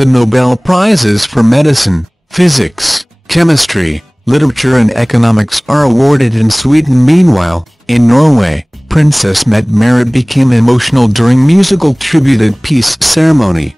The Nobel Prizes for Medicine, Physics, Chemistry, Literature and Economics are awarded in Sweden meanwhile, in Norway, Princess Mette-Marit became emotional during musical tributed peace ceremony.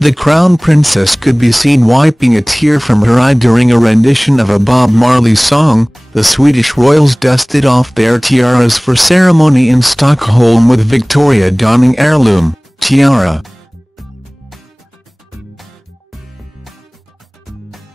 The Crown Princess could be seen wiping a tear from her eye during a rendition of a Bob Marley song. The Swedish royals dusted off their tiaras for ceremony in Stockholm with Victoria donning heirloom tiara.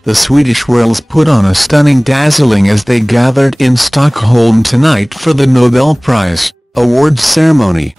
The Swedish royals put on a stunning dazzling as they gathered in Stockholm tonight for the Nobel Prize awards ceremony.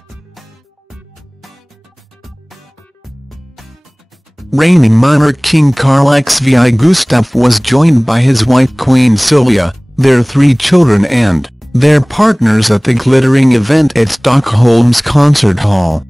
Reigning monarch King Carl XVI Gustaf was joined by his wife Queen Silvia, their three children and their partners at the glittering event at Stockholm's Concert Hall.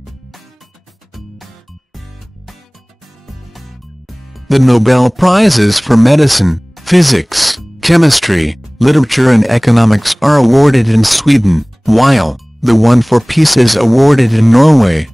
The Nobel Prizes for Medicine, Physics, Chemistry, Literature and Economics are awarded in Sweden, while the one for Peace is awarded in Norway.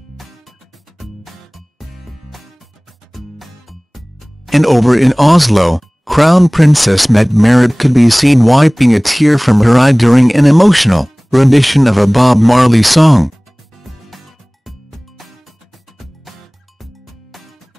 And over in Oslo, Crown Princess Mette-Marit could be seen wiping a tear from her eye during an emotional rendition of a Bob Marley song.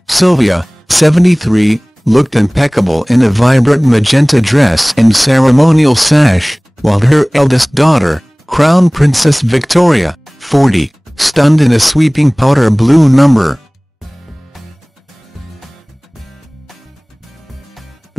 Silvia, 73, looked impeccable in a vibrant magenta dress and ceremonial sash, while her eldest daughter, Crown Princess Victoria, 40, stunned in a sweeping powder blue number.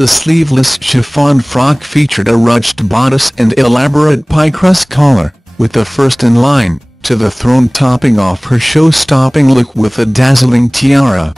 The sleeveless chiffon frock featured a ruched bodice and elaborate pie-crust collar, with the first in line, to the throne topping off her show-stopping look with a dazzling tiara.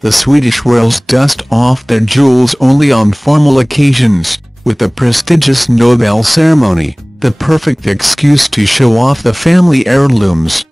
The Swedish royals dust off their jewels only on formal occasions, with the prestigious Nobel ceremony, the perfect excuse to show off the family heirlooms.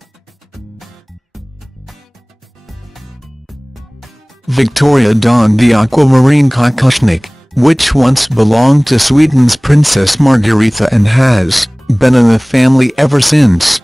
Victoria donned the aquamarine kokoshnik, which once belonged to Sweden's Princess Margaretha and has been in the family ever since.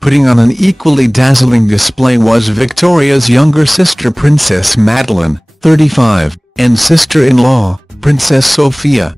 Putting on an equally dazzling display was Victoria's younger sister Princess Madeleine, 35, and sister-in-law, Princess Sofia,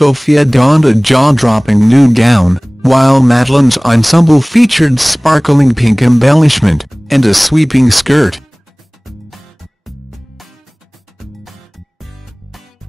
Sofia donned a jaw-dropping nude gown, while Madeleine's ensemble featured sparkling pink embellishment, and a sweeping skirt.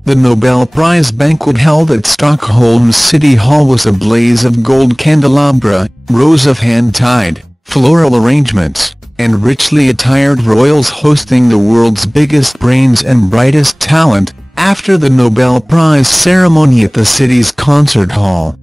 The Nobel Prize banquet held at Stockholm's City Hall was a blaze of gold candelabra, rows of hand-tied, floral arrangements, and richly attired royals hosting the world's biggest brains and brightest talent, after the Nobel Prize ceremony at the city's concert hall.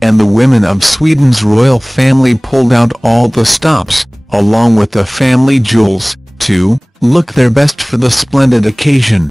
And the women of Sweden's royal family pulled out all the stops, along with the family jewels, to look their best for the splendid occasion.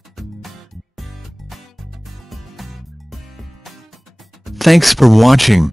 Thanks for watching.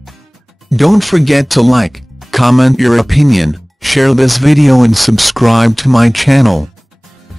Don't forget to like, comment your opinion, share this video and subscribe to my channel.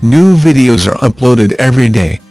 New videos are uploaded every day.